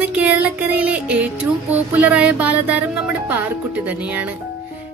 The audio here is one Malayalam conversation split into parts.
ഇന്ന് കേരളക്കരയിലെ ഏറ്റവും പോപ്പുലറായ ബാലതാരം നമ്മുടെ പാർക്കുട്ടി തന്നെയാണ്.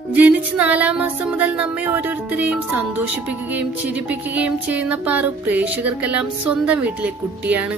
ജനിച്ച് നാലാം മാസം മുതൽ നമ്മെ ഓരോരുത്തരെയും സന്തോഷിപ്പിക്കുകയും ചിരിപ്പിക്കുകയും ചെയ്യുന്ന പാറു പ്രേക്ഷകർക്കെല്ലാം സ്വന്തം വീട്ടിലെ കുട്ടിയാണ്.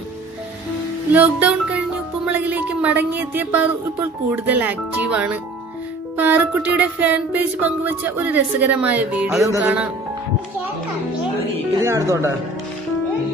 ലോക്ക്ഡൌൺ കഴിഞ്ഞ് ഉപ്പുമുളകിലേക്ക് മടങ്ങിയെത്തിയ പാറു ഇപ്പോൾ കൂടുതൽ ആക്റ്റീവാണ്. പാറക്കുട്ടിയുടെ ഫാൻ പേജ് പങ്കുവച്ച ഒരു രസകരമായ വീഡിയോ കാണാം ഇത്? ഞാൻ എടുത്തോട്ടെ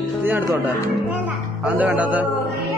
ഇത് ഞാൻ എടുത്തോട്ടെ അതെന്താ വേണ്ടാത്ത ഏ?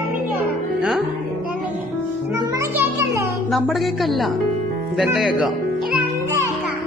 നമ്മുടെ കേക്കല്ല. ഇതെന്റെ കേക്കാ.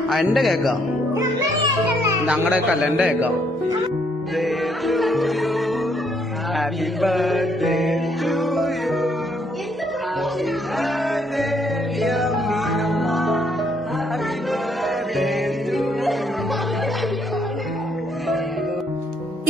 ആ എന്റെ കേക്കാ. ഞങ്ങളുടെ കേക്കല്ല? എന്റെ കേക്കാ. ഹാപ്പി ബർത്ത്ഡേ ടു യു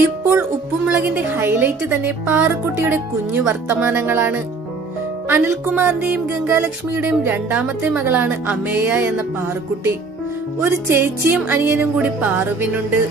ഇപ്പോൾ ഉപ്പുമുളകിന്റെ ഹൈലൈറ്റ് തന്നെ പാറക്കുട്ടിയുടെ കുഞ്ഞു വർത്തമാനങ്ങളാണ്. അനിൽകുമാറിന്റെയും ഗംഗാലക്ഷ്മിയുടെയും രണ്ടാമത്തെ മകളാണ് അമേയ എന്ന പാറുക്കുട്ടി. ഒരു ചേച്ചിയും അനിയനും കൂടി പാറുവിനുണ്ട്.